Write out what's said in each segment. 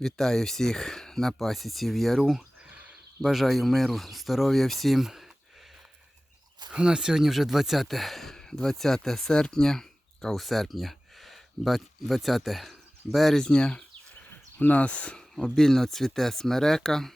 Вітаю всіх на пасіці в Яру. Бажаю миру, здоров'я всім. У нас сьогодні вже 20, 20 серпня, кау серпня, ба- 20 березня. У нас обільно цвіте смерека.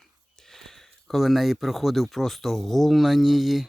Коли неї проходив просто гул на ній.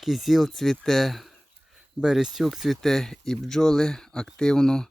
Кізіл цвіте, берестюк цвіте і бджоли активно.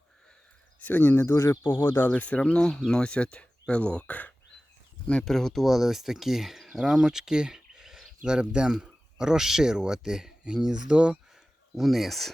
Сьогодні не дуже погода, але все одно носять пилок. Ми приготували ось такі рамочки. Зараз будемо розширювати гніздо вниз.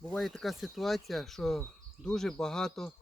Буває така ситуація, що дуже багато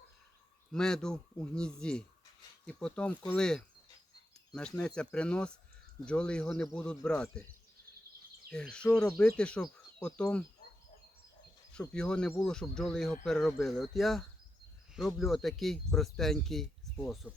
меду у гнізді. І потім, коли почнеться принос, бджоли його не будуть брати. Е, Що робити, щоб потім, щоб його не було, щоб бджоли його переробили? От я роблю отакий простенький спосіб.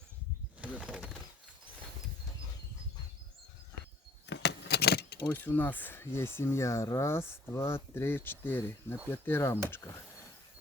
Ось у нас є сім'я. Раз, два, три, чотири. На п'яти рамочках.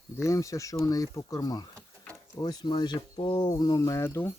Дивимося, що в неї по кормах. Ось майже повно меду.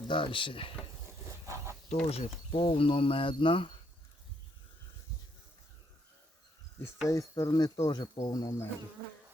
Далі. Теж повномедна. І з цієї сторони теж повно меду.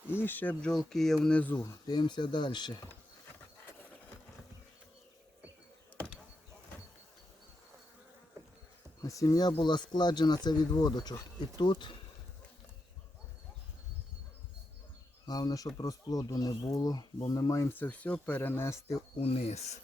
І ще бджолки є внизу. Дивимося далі. Сім'я була складжена, це відводочок. І тут головне, щоб розплоду не було, бо ми маємо це все перенести униз.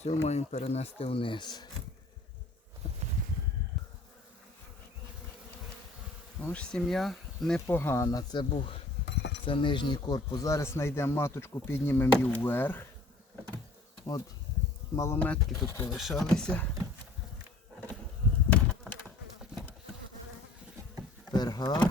Все маємо перенести вниз. Ось сім'я непогана. Це був це нижній корпус. Зараз знайдемо маточку, піднімемо її вверх. От малометки тут полишалися. Перга.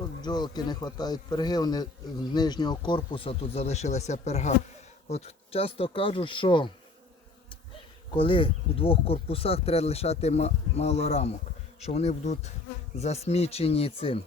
Тут бджолки не вистачають перги, вони з нижнього корпусу тут залишилася перга. От часто кажуть, що коли у двох корпусах треба лишати мало рамок, що вони будуть засмічені цим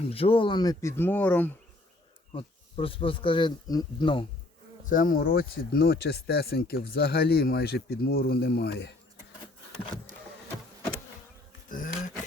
бджолами, підмором. От просто скажи дно. В цьому році дно чистесеньке, взагалі майже підмору немає. Так.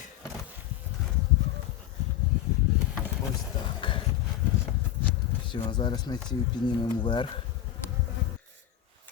Ось так. Все, зараз ми цю піднімемо вверх.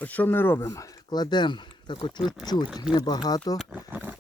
От що ми робимо? Кладемо тако чуть-чуть небагато,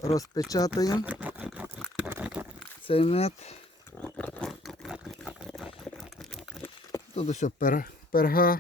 розпечатуємо цей мед. Тут ось пер, перга.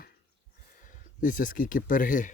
Дивіться, скільки перги.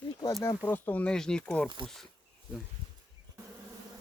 І кладемо просто в нижній корпус.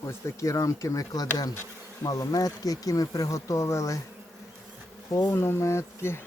Ось такі рамки ми кладемо малометки, які ми приготовили. Повнометки.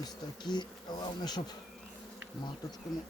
Ось такі. Головне, щоб маточку не.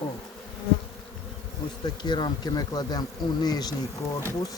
О. Ось такі рамки ми кладемо у нижній корпус.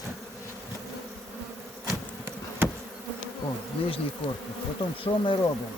О, нижній корпус. Потім що ми робимо?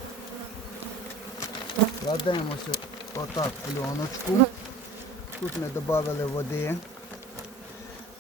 Кладемо ось отак пленочку. Тут ми додали води.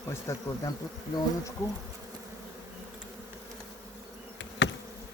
Ось так кладемо пленочку.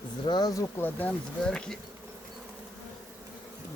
Зразу кладемо зверху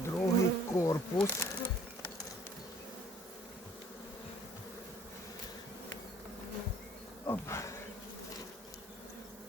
другий корпус. Оп.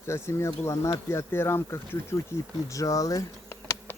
Ця сім'я була на п'яти рамках, чуть-чуть її піджали.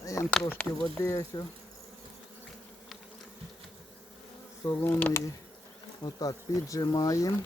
Даємо трошки води ось. Солоної. Отак піджимаємо.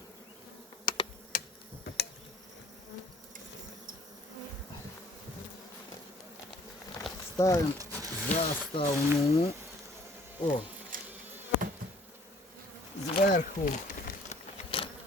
Ставимо заставну. О. Зверху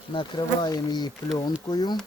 накриваємо її пленкою.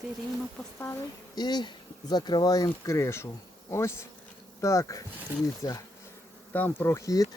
Ти рівно поставив. і закриваємо кришу. Ось так, дивіться, там прохід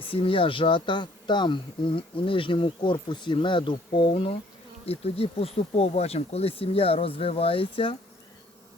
сім'я жата, там у, у нижньому корпусі меду повно. І тоді поступово бачимо, коли сім'я розвивається,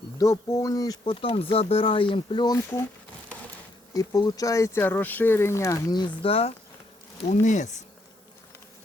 доповнюєш, потім забираємо пленку і виходить розширення гнізда униз.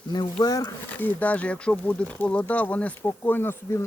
Не вверх. І навіть якщо будуть холода, вони спокійно собі,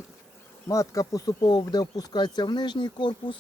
матка поступово буде опускатися в нижній корпус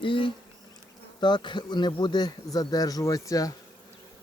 і так не буде задержуватися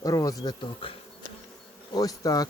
розвиток. Ось так.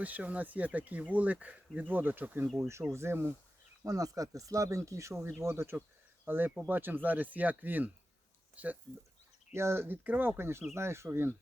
Ось ще в нас є такий вулик. Відводочок він був, йшов в зиму. Можна сказати, слабенький йшов відводочок, але побачимо зараз, як він. Ще... Я відкривав, звісно, знаю, що він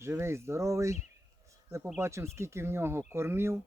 живий, здоровий. Але побачимо, скільки в нього кормів.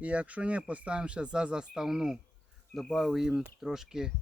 І якщо ні, поставимо ще за заставну. Добавив їм трошки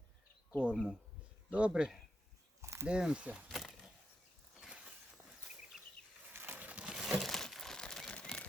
корму. Добре, дивимося.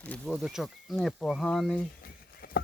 Відводочок непоганий.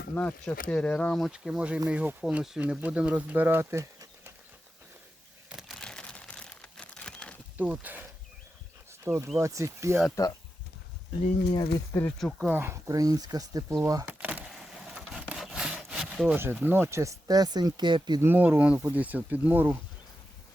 На 4 рамочки. Може ми його повністю не будемо розбирати. Тут 125 лінія від Тричука, українська степова. Теж дно чистесеньке, підмору, воно подивіться, підмору,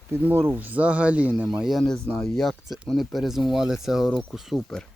підмору взагалі нема. Я не знаю, як це вони перезимували цього року супер.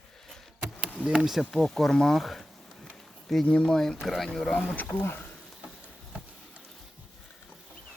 Дивимося по кормах. Піднімаємо крайню рамочку.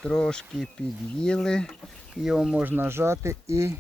Трошки під'їли, його можна жати і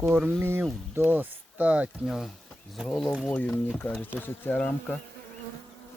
кормів достатньо. З головою, мені кажеться, ось ця рамка.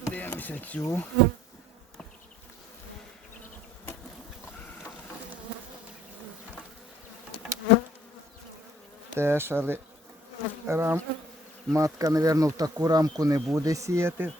Дивимося цю. Теж, але рам... матка, мабуть, в таку рамку не буде сіяти.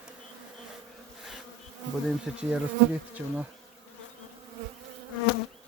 Подивимося, чи є розпліт, чи воно.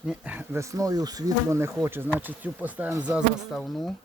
Ні, весною світло не хоче, значить цю поставимо за заставну.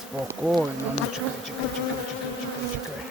Спокійно, ну чекай, чекай, чекай, чекай, чекай, чекай.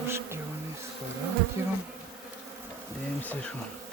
Трошки вони з характером. Дивимося, що.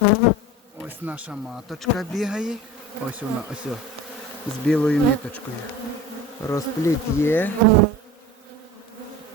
Ось наша маточка бігає. Ось вона, ось з білою ниточкою. Розпліт є.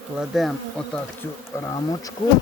Кладемо отак цю рамочку.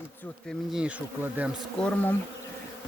І цю темнішу кладемо з кормом.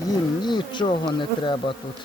Їм нічого не треба тут.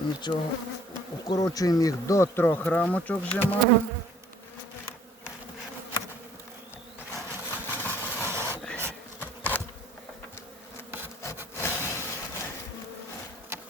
Нічого. Укорочуємо їх до трьох рамочок вжимаємо.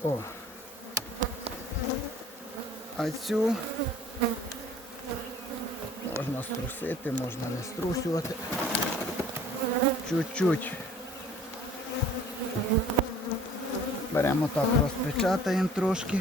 О. А цю можна струсити, можна не струсювати. Чуть-чуть. Беремо так, розпечатаємо трошки.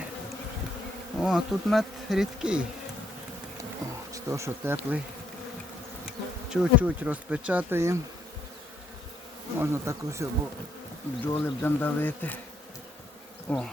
О, тут мед рідкий. О, того, що теплий. Чуть-чуть розпечатаємо. Можна так ось, бо бджоли будемо давити. О.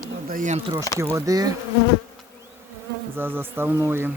Додаємо трошки води за заставною,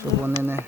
щоб вони не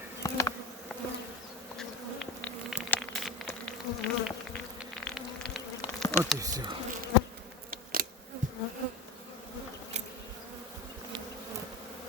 От і все.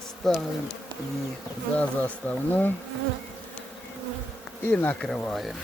Ставимо її за заставну і накриваємо.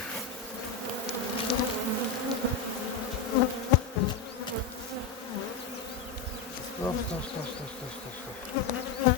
Стоп, стоп, стоп, стоп, стоп, стоп.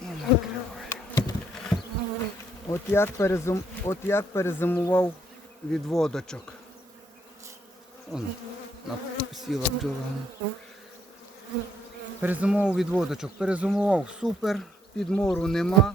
І накриваємо. От як, перезим... От як перезимував відводочок. Он, на... сіла бджола. Перезимував відводочок. Перезимував супер, підмору нема,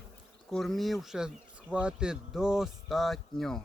кормів ще схвати достатньо.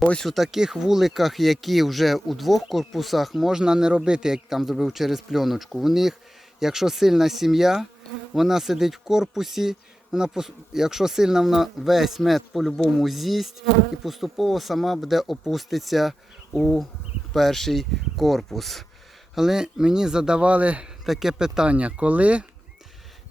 Ось у таких вуликах, які вже у двох корпусах, можна не робити, як там зробив через пленочку. У них, якщо сильна сім'я, вона сидить в корпусі, вона, якщо сильна, вона весь мед по-любому з'їсть і поступово сама буде опуститися у перший корпус. Але мені задавали таке питання, коли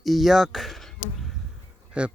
і як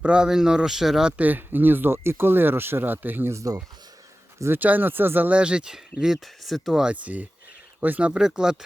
правильно розширяти гніздо і коли розширяти гніздо. Звичайно, це залежить від ситуації. Ось, наприклад,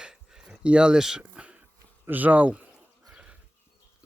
я лише жав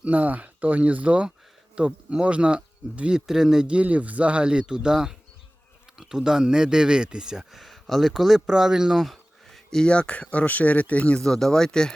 на то гніздо, то можна 2-3 неділі взагалі туди, туди не дивитися. Але коли правильно і як розширити гніздо, давайте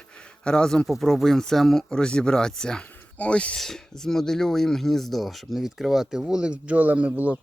разом попробуємо в цьому розібратися. Ось змоделюємо гніздо, щоб не відкривати вулик з бджолами було.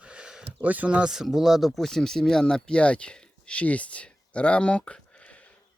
Ось у нас була, допустимо, сім'я на 5-6 рамок.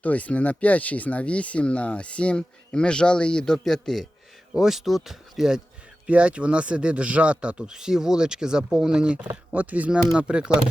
Тобто не на 5, 6, на 8, на 7. І ми жали її до 5. Ось тут 5. 5, вона сидить зжата. Тут всі вулички заповнені. От візьмемо, наприклад,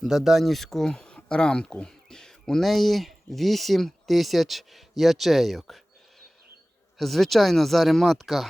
Даданівську рамку. У неї 8 тисяч ячейок. Звичайно, зараз матка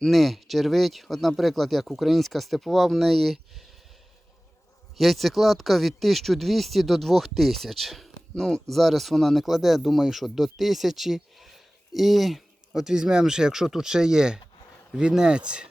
не червить. От, наприклад, як українська степова в неї яйцекладка від 1200 до 2000. Ну, зараз вона не кладе, думаю, що до 1000. І от візьмемо ще, якщо тут ще є вінець,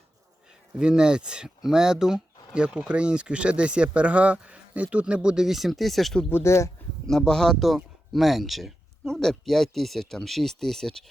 вінець меду, як український, ще десь є перга. І тут не буде 8 тисяч, тут буде набагато менше. Ну, буде 5 тисяч, там 6 тисяч.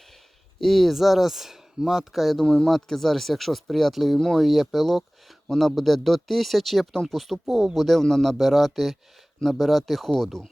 І зараз матка, я думаю, матки зараз, якщо сприятливою мовою є пилок, вона буде до тисячі, а потім поступово буде вона набирати, набирати ходу.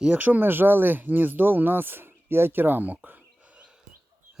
І якщо ми жали гніздо, у нас 5 рамок.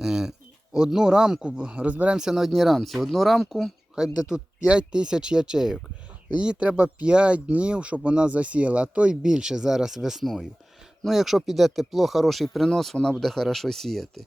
Е, Одну рамку, розберемося на одній рамці. Одну рамку, хай буде тут 5 тисяч ячейок. Їй треба 5 днів, щоб вона засіяла, а то й більше зараз весною. Ну, якщо піде тепло, хороший принос, вона буде хорошо сіяти.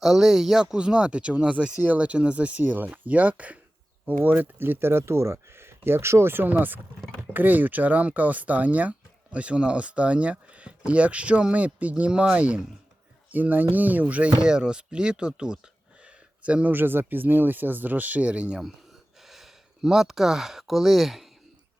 Але як узнати, чи вона засіяла, чи не засіяла? Як говорить література? Якщо ось у нас криюча рамка остання, ось вона остання, і якщо ми піднімаємо і на ній вже є розпліт тут, це ми вже запізнилися з розширенням. Матка, коли,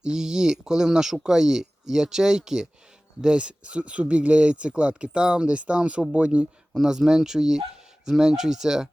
її, коли вона шукає ячейки, десь су- собі для яйцекладки, там, десь там свободні, вона зменшує, зменшується,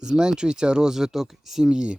зменшується розвиток сім'ї.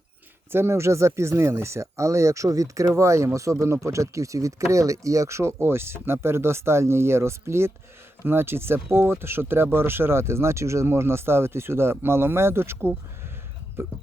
Це ми вже запізнилися. Але якщо відкриваємо, особливо початківці відкрили, і якщо ось на передостальній є розпліт, значить це повод, що треба розширати. Значить вже можна ставити сюди маломедочку,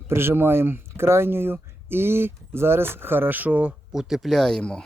прижимаємо крайньою і зараз хорошо утепляємо.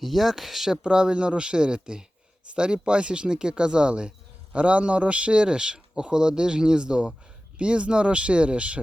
Як ще правильно розширити? Старі пасічники казали, рано розшириш, охолодиш гніздо, пізно розшириш,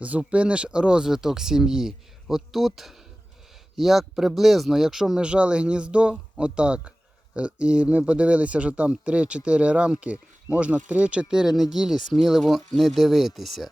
зупиниш розвиток сім'ї. От тут, як приблизно, якщо ми жали гніздо, отак, е, і ми подивилися, що там 3-4 рамки, можна 3-4 неділі сміливо не дивитися.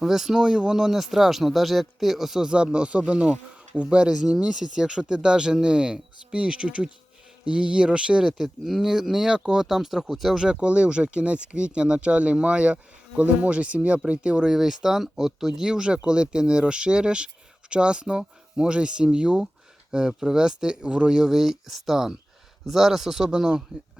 Весною воно не страшно, навіть як ти особливо в березні місяці, якщо ти навіть не спієш чуть-чуть її розширити, ні- ніякого там страху. Це вже коли вже кінець квітня, началі мая, коли може сім'я прийти в ройовий стан, от тоді вже, коли ти не розшириш вчасно, може сім'ю е, привести в ройовий стан. Зараз особливо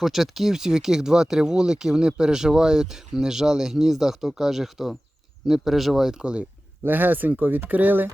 початківці, в яких 2-3 вулики, вони переживають, не жали гнізда, хто каже, хто не переживають коли. Легесенько відкрили.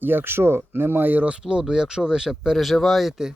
Якщо немає розплоду, якщо ви ще переживаєте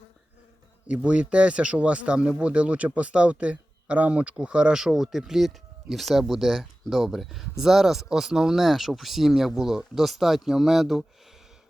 і боїтеся, що у вас там не буде, лучше поставте рамочку, хорошо утепліть і все буде добре. Зараз основне, щоб в сім'ях було достатньо меду.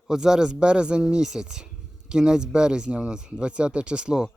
От зараз березень місяць, кінець березня у нас, 20 число.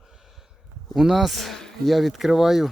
У нас я відкриваю,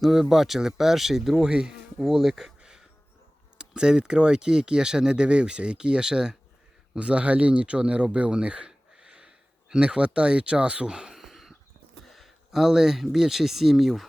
ну ви бачили, перший, другий вулик. Це відкриваю ті, які я ще не дивився, які я ще взагалі нічого не робив у них. Не вистачає часу. Але більшість сім'їв,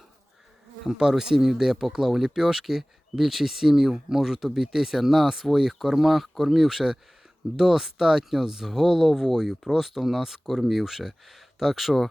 там пару сім'їв, де я поклав ліпьошки, більшість сім'їв можуть обійтися на своїх кормах, кормів ще достатньо з головою. Просто в нас кормів ще. Так що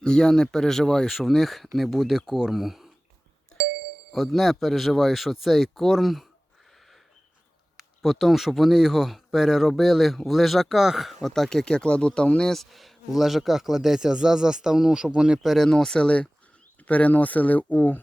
я не переживаю, що в них не буде корму. Одне переживаю, що цей корм, потім, щоб вони його переробили в лежаках, отак як я кладу там вниз, в лежаках кладеться за заставну, щоб вони переносили, переносили у,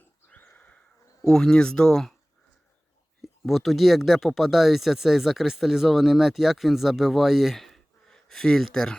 у гніздо. Бо тоді, як де попадається цей закристалізований мед, як він забиває фільтр.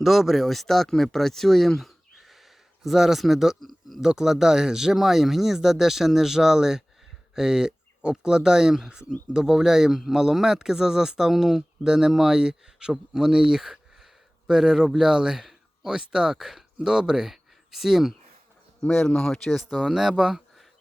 Добре, ось так ми працюємо. Зараз ми докладаємо, зжимаємо гнізда, де ще не жали, е, обкладаємо, додаємо малометки за заставну, де немає, щоб вони їх переробляли. Ось так. Добре. Всім мирного, чистого неба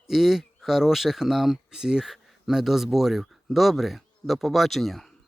і хороших нам всіх медозборів. Добре, до побачення.